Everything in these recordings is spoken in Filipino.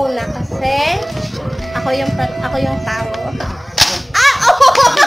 Una kasi ako yung ako yung tao. Ah! Oh!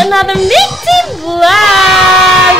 Another Mixy Vlog!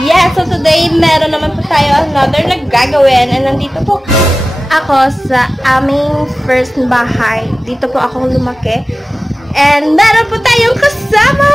Yes, so today meron naman tayo another na gagawin and nandito po ako sa aming first bahay. Dito po ako lumaki. And meron po tayong kasama!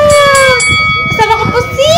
Kasama ko po si...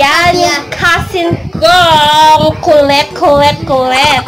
Yan yung cousin ko! Kulit, kulit, kulit!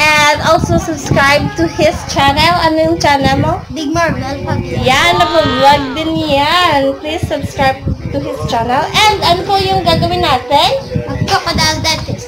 And also subscribe to his channel. Ano yung channel mo? Big Marvel Alphabet. Yan, nag-vlog din yan. Please subscribe to his channel. And ano po yung gagawin natin? Crocodile Dentist.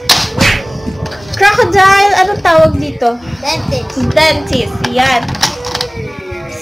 Crocodile, anong tawag dito? Dentist. Dentist, yan.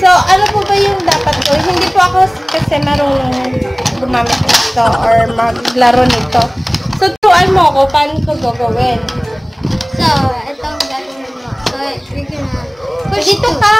So, ano po ba yung dapat ko? Hindi po ako kasi marunong gumamit nito or maglaro nito. So, turuan mo ako paano ko gagawin. So, ito ang gagawin mo. So, you're gonna push Dito to. ka.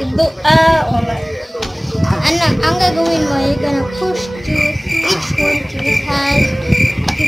Ito, ah, oh my. Ano, ang gagawin mo, you're gonna push to each one to his hand.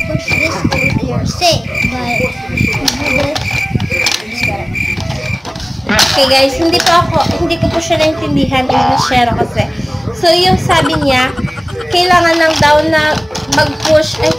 Push this to, you're safe. But Okay guys, hindi po ako, hindi ko po siya naintindihan, Englishero kasi. So yung sabi niya, kailangan lang daw na mag-push, ay,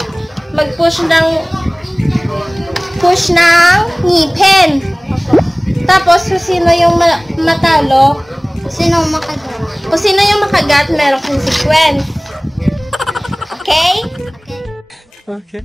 mag-push ng, push ng ngipin. Tapos, kung sino yung ma- matalo, Sino ang makagawa? kung sino yung makagat, merong consequence. Okay? Okay.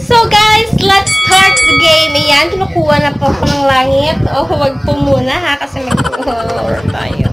So guys, let's start the game. Ayan, kinukuha na po ako ng langit. O, oh, wag po muna ha, kasi mag-horror tayo.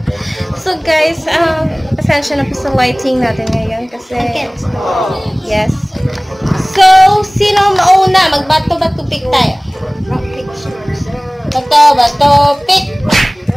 So guys, um, pasensya na po sa lighting natin ngayon kasi... Yes. So, sino mauna? Magbato-bato pick tayo. Rock, paper, scissors. Bato, bato, pick.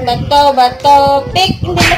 Bato, bato, pick. Hindi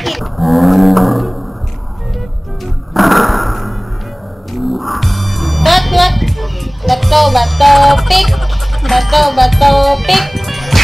Bato, pick. Bato, bato, pick.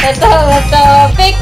Bato, bato, pick.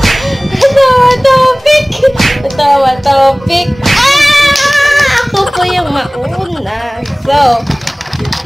Bato, bato, pick. Bato, bato, pick. Ah! Ako po yung mauna. So,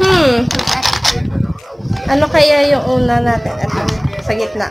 hmm. Ano kaya yung una natin? Ito, sa gitna.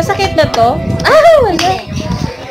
Masakit na to? Ah, wala.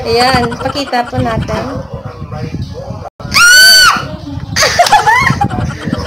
Ayan, pakita po natin.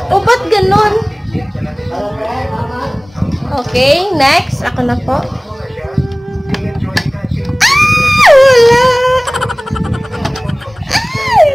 o, ba't ganun? Okay, next. Ako na po. Ah, wala. Ay!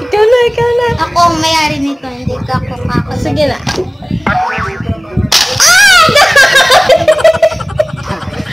ikaw na, ikaw na. Ako ang mayari nito, hindi ka ako kakasal. Sige na.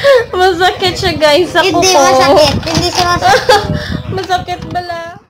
Masakit siya guys sa Hindi masakit. Hindi siya masakit. Masakit bala.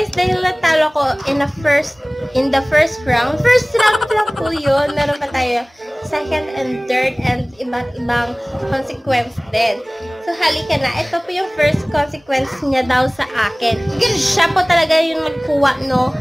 Guys, dahil natalo ko in the first in the first round, first round lang po yun. Meron pa tayo second and third and iba't ibang consequence din. So halika na, ito po yung first consequence niya daw sa akin. Siya po talaga yung nagkuha, no?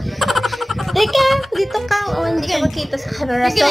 Teka, dito ka. Oh, hindi ka makita sa camera. So,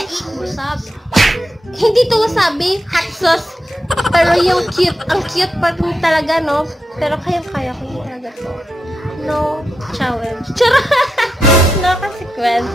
hindi to wasabi, hot sauce. Pero yung cute, ang cute pa talaga, no? Pero kayang-kaya ko talaga to. No challenge. Charot! no consequence.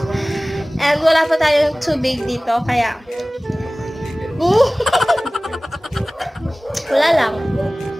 And wala pa tayong tubig dito, kaya... wala lang.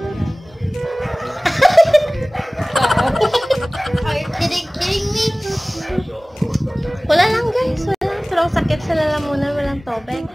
Wala lang guys, wala lang. Sobrang sakit sa lalamunan, walang tubig.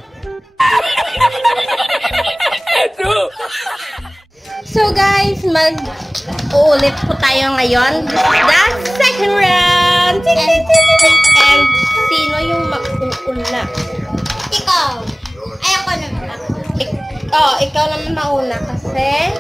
So guys, mag uulit po tayo ngayon. The second round! Ting. And sino yung mauuna? Ikaw. Ay, ako naman. Ik oh, ikaw naman mauna kasi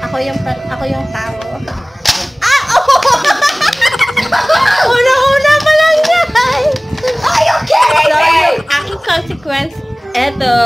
ako yung ako yung tao. Ah! Oh! Una-una pa lang guys! Are you kidding So, yung aking consequence, eto.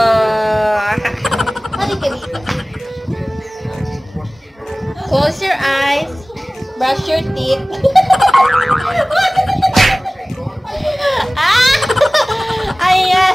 brush your teeth. ah! ah.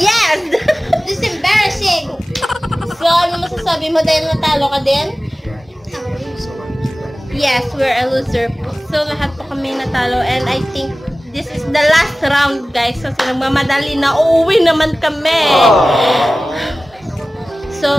Yes! This is embarrassing. So, ano masasabi mo dahil natalo ka din? Yes, we're a loser. So, lahat po kami natalo. And I think this is the last round, guys. Kasi so, nagmamadali na. Uuwi naman kami. Oh. So,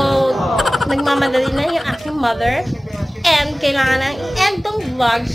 nagmamadali na yung aking mother. And kailangan nang i-end tong vlog.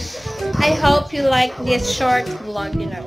I hope you like this short vlog, you know.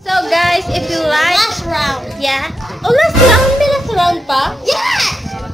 So, guys, if you like... Last round. Yeah. Oh, last round? May last round pa? Yes!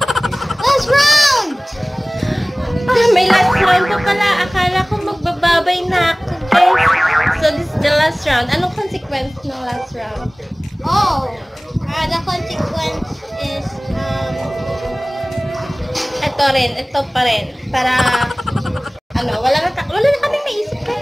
Last round! Ah, may last round pa pala. Akala ko magbababay na ako, guys. So, this is the last round. Anong consequence ng last round? Ito rin. Ito pa rin. Para, ano, wala na, wala na kami maisip pa.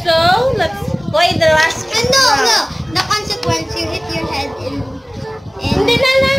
So, let's play the last uh, no, no. The consequence, you hit your head in, in, Hindi na na.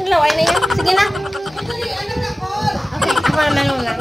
Hello, ay na yun. Sige na. okay, Ako naman muna.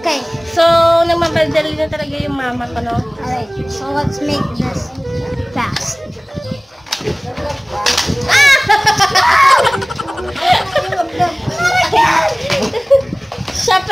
okay. So, nagmamadali na talaga yung mama ko, no? Alright, so let's make this fast.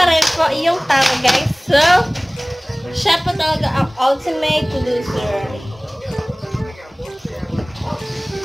Pa rin po yung tama, guys. So, siya pa talaga ang ultimate loser.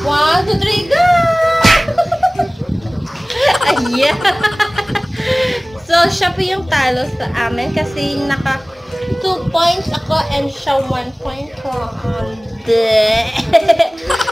One, two, three, go! Ayan. so, siya po yung talo sa amin kasi naka 2 points ako and siya 1 point ko.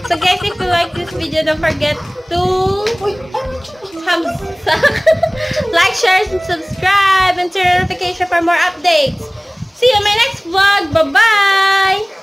So, guys, if you like this video, don't forget to up, like, share, and subscribe, and turn on notification for more updates. See you in my next vlog. Bye-bye!